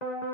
you